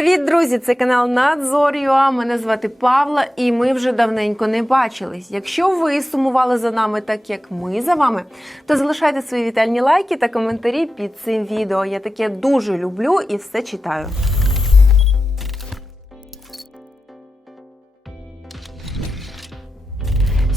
Привіт, друзі! Це канал Надзор.ua, Мене звати Павла, і ми вже давненько не бачились. Якщо ви сумували за нами так, як ми за вами, то залишайте свої вітальні лайки та коментарі під цим відео. Я таке дуже люблю і все читаю.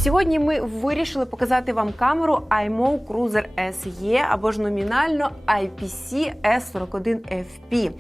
Сьогодні ми вирішили показати вам камеру iMO Cruiser SE або ж номінально IPC S41FP.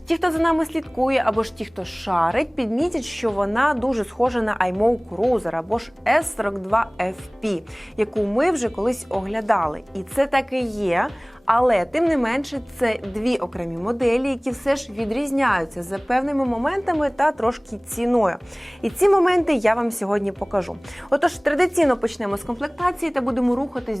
Ті, хто за нами слідкує, або ж ті, хто шарить, підмітять, що вона дуже схожа на iMO Cruiser або ж S42FP, яку ми вже колись оглядали. І це так і є. Але тим не менше, це дві окремі моделі, які все ж відрізняються за певними моментами та трошки ціною. І ці моменти я вам сьогодні покажу. Отож, традиційно почнемо з комплектації та будемо рухатись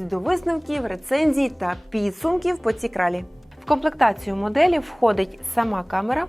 до висновків, рецензій та підсумків по цій кралі. В комплектацію моделі входить сама камера,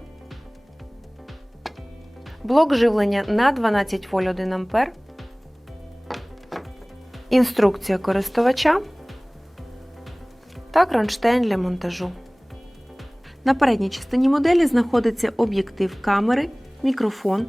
блок живлення на 12 вольт 1 А, інструкція користувача та кронштейн для монтажу. На передній частині моделі знаходиться об'єктив камери, мікрофон,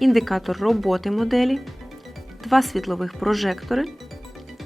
індикатор роботи моделі, два світлових прожектори,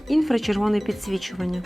інфрачервоне підсвічування.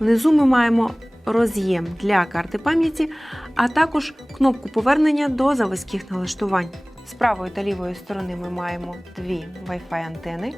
Внизу ми маємо роз'єм для карти пам'яті, а також кнопку повернення до заводських налаштувань. З правої та лівої сторони ми маємо дві Wi-Fi антени.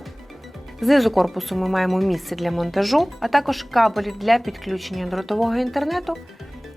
Знизу корпусу ми маємо місце для монтажу, а також кабелі для підключення дротового інтернету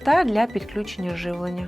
та для підключення живлення.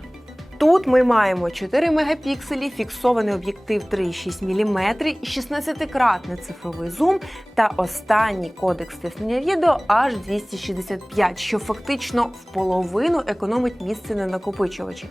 Тут ми маємо 4 мегапікселі, фіксований об'єктив 3,6 мм і 16-кратний цифровий зум та останній кодек стиснення відео аж 265, що фактично в половину економить місце на накопичувачі.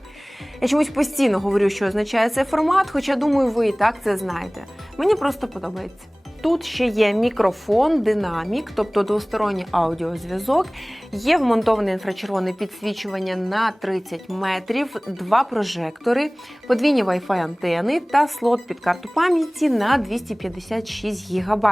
Я чомусь постійно говорю, що означає цей формат, хоча думаю, ви і так це знаєте. Мені просто подобається. Тут ще є мікрофон, динамік, тобто двосторонній аудіозв'язок. Є вмонтоване інфрачервоне підсвічування на 30 метрів, два прожектори, подвійні Wi-Fi антени та слот під карту пам'яті на 256 ГБ.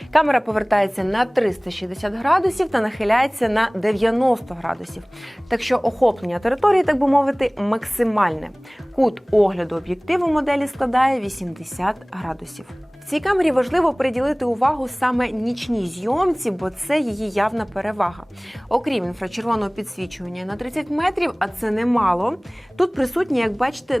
Камера повертається на 360 градусів та нахиляється на 90 градусів. Так що охоплення території, так би мовити, максимальне. Кут огляду об'єктиву моделі складає 80 градусів. Цій камері важливо приділити увагу саме нічній зйомці, бо це її явна перевага. Окрім інфрачервоного підсвічування на 30 метрів, а це немало. Тут присутні, як бачите,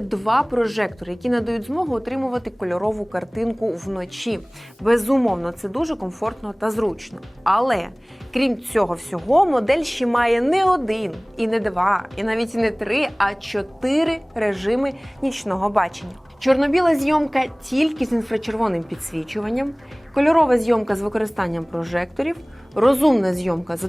два прожектори, які надають змогу отримувати кольорову картинку вночі. Безумовно, це дуже комфортно та зручно. Але крім цього всього, модель ще має не один, і не два, і навіть не три, а чотири режими нічного бачення. Чорно-біла зйомка тільки з інфрачервоним підсвічуванням, кольорова зйомка з використанням прожекторів, розумна зйомка, за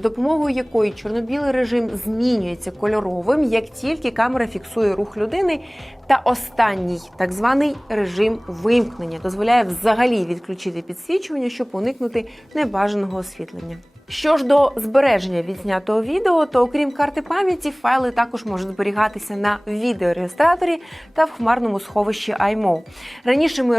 допомогою якої чорно-білий режим змінюється кольоровим, як тільки камера фіксує рух людини. Та останній так званий режим вимкнення дозволяє взагалі відключити підсвічування, щоб уникнути небажаного освітлення. Що ж до збереження відзнятого відео, то окрім карти пам'яті, файли також можуть зберігатися на відеореєстраторі та в хмарному сховищі iMO. Раніше ми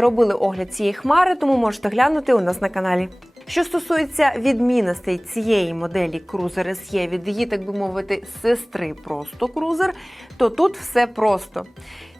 робили огляд цієї хмари, тому можете глянути у нас на каналі. Що стосується відмінностей цієї моделі Cruiser SE від її, так би мовити, сестри просто Cruiser, то тут все просто.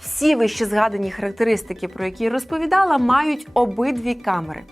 Всі вище згадані характеристики, про які розповідала, мають обидві камери.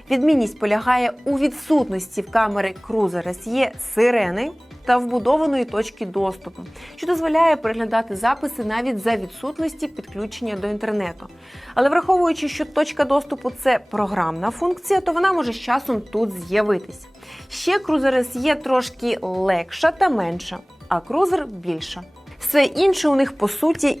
Відмінність полягає у відсутності в камери Cruiser SE сирени та вбудованої точки доступу, що дозволяє переглядати записи навіть за відсутності підключення до інтернету. Але враховуючи, що точка доступу це програмна функція, то вона може з часом тут з'явитись. Ще Cruiser SE трошки легша та менша, а Cruiser більша. Все інше у них по суті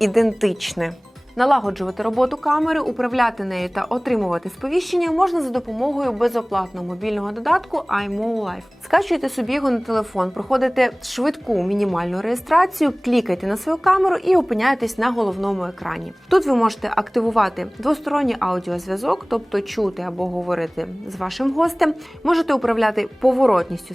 ідентичне. Налагоджувати роботу камери, управляти нею та отримувати сповіщення можна за допомогою безоплатного мобільного додатку iMO Life. Скачуйте собі його на телефон, проходите швидку мінімальну реєстрацію, клікайте на свою камеру і опиняєтесь на головному екрані. Тут ви можете активувати двосторонній аудіозв'язок, тобто чути або говорити з вашим гостем. Можете управляти поворотністю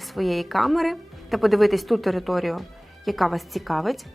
своєї камери та подивитись ту територію, яка вас цікавить.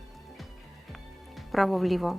Право-вліво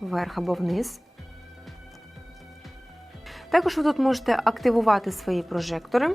вверх або вниз. Також ви тут можете активувати свої прожектори.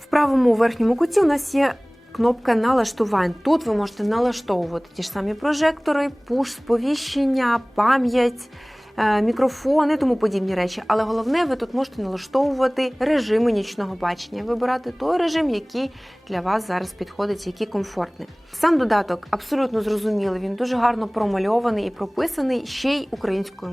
В правому верхньому куті у нас є кнопка налаштувань. Тут ви можете налаштовувати ті ж самі прожектори, пуш, сповіщення, пам'ять, е, мікрофон і тому подібні речі. Але головне, ви тут можете налаштовувати режими нічного бачення, вибирати той режим, який для вас зараз підходить, який комфортний. Сам додаток абсолютно зрозумілий, він дуже гарно промальований і прописаний ще й українською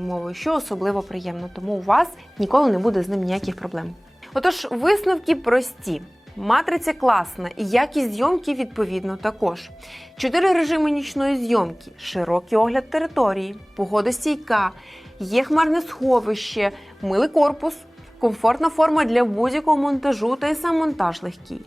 мовою, що особливо приємно, тому у вас ніколи не буде з ним ніяких проблем. Отож, висновки прості. Матриця класна і якість зйомки відповідно також. Чотири режими нічної зйомки, широкий огляд території, погодостійка, є хмарне сховище, милий корпус, комфортна форма для будь-якого монтажу та монтаж легкий.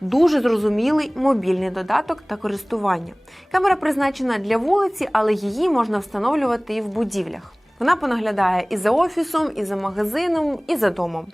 Дуже зрозумілий мобільний додаток та користування. Камера призначена для вулиці, але її можна встановлювати і в будівлях. Вона понаглядає і за офісом, і за магазином, і за домом.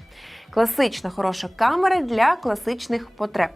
Класична хороша камера для класичних потреб.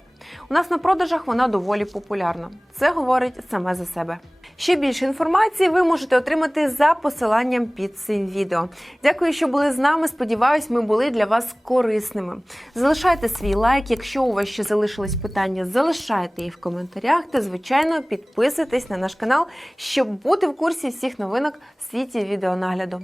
У нас на продажах вона доволі популярна. Це говорить саме за себе. Ще більше інформації ви можете отримати за посиланням під цим відео. Дякую, що були з нами. Сподіваюсь, ми були для вас корисними. Залишайте свій лайк. Якщо у вас ще залишились питання, залишайте їх в коментарях та, звичайно, підписуйтесь на наш канал, щоб бути в курсі всіх новинок в світі відеонагляду.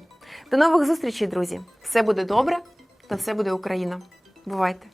До нових зустрічей, друзі! Все буде добре та все буде Україна. Бувайте!